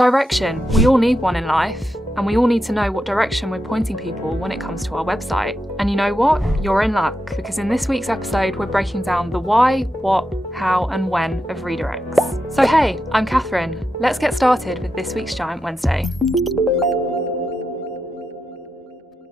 Direction. We all need one in life, and we all need to know what direction we're pointing people when it comes to our website. And you know what? You're in luck, because in this week's episode, we're breaking down the why, what, how, and when of redirects. So, hey, I'm Catherine. Let's get started with this week's Giant Wednesday.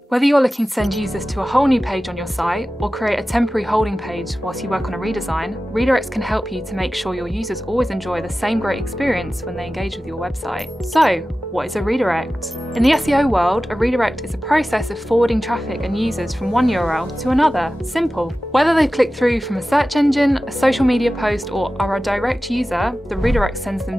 Whether you're looking to send users to a whole new page on your site or create a temporary holding page whilst you work on a redesign, redirects can help you to make sure your users always enjoy the same great experience when they engage with your website. So, what is a redirect? In the SEO world, a redirect is a process of forwarding traffic and users from one URL to another. Simple. Whether they've clicked through from a search engine, a social media post, or are a direct user, the redirect sends them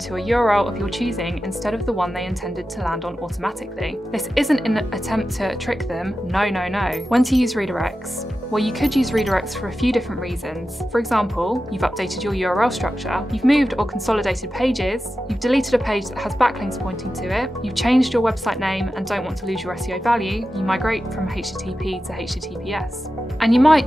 to a URL of your choosing instead of the one they intended to land on automatically. This isn't an attempt to trick them, no, no, no. When to use redirects? Well, you could use redirects for a few different reasons. For example, you've updated your URL structure, you've moved or consolidated pages, you've deleted a page that has backlinks pointing to it, you've changed your website name and don't want to lose your SEO value, you migrate from HTTP to HTTPS. And you might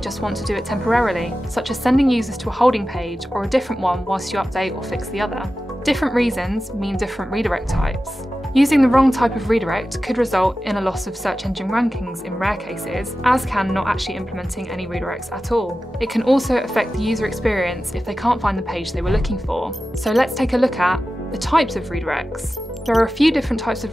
just want to do it temporarily, such as sending users to a holding page or a different one whilst you update or fix the other. Different reasons mean different redirect types. Using the wrong type of redirect could result in a loss of search engine rankings in rare cases, as can not actually implementing any redirects at all. It can also affect the user experience if they can't find the page they were looking for. So let's take a look at the types of redirects. There are a few different types of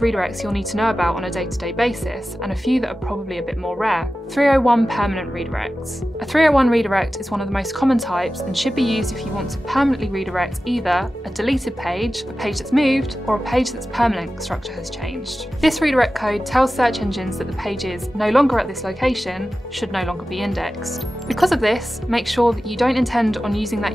redirects you'll need to know about on a day-to-day -day basis, and a few that are probably a bit more rare. 301 permanent redirects. A 301 redirect is one of the most common types and should be used if you want to permanently redirect either a deleted page, a page that's moved, or a page that's permanent structure has changed. This redirect code tells search engines that the page is no longer at this location, should no longer be indexed. Because of this, make sure that you don't intend on using that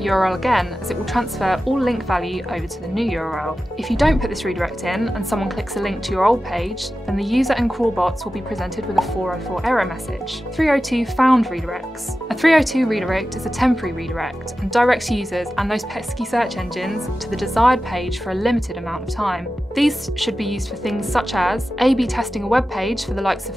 URL again as it will transfer all link value over to the new URL. If you don't put this redirect and someone clicks a link to your old page, then the user and crawl bots will be presented with a 404 error message. 302 found redirects. A 302 redirect is a temporary redirect and directs users and those pesky search engines to the desired page for a limited amount of time. These should be used for things such as A-B testing a web page for the likes of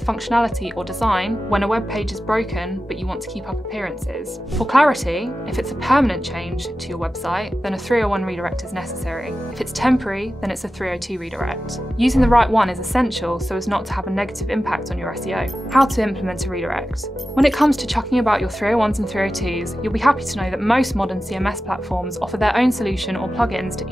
functionality or design when a web page is broken but you want to keep up appearances. For clarity, if it's a permanent change to your website, then a 301 redirect is necessary. If it's temporary, then it's a 302 redirect. Using the right one is essential so as not to have a negative impact on your SEO. How to implement a redirect. When it comes to chucking about your 301s and 302s, you'll be happy to know that most modern CMS platforms offer their own solution or plugins to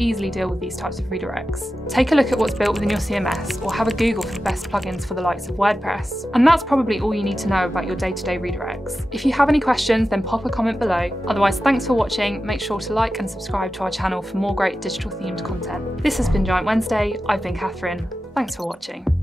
easily deal with these types of redirects. Take a look at what's built within your CMS or have a Google for the best plugins for the likes of WordPress. And that's probably all you need to know about your day-to-day -day redirects. If you have any questions, then pop a comment below. Otherwise, thanks for watching. Make sure to like and subscribe to our channel for more great digital themed content. This has been Giant Wednesday. I've been Catherine. Thanks for watching.